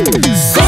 Música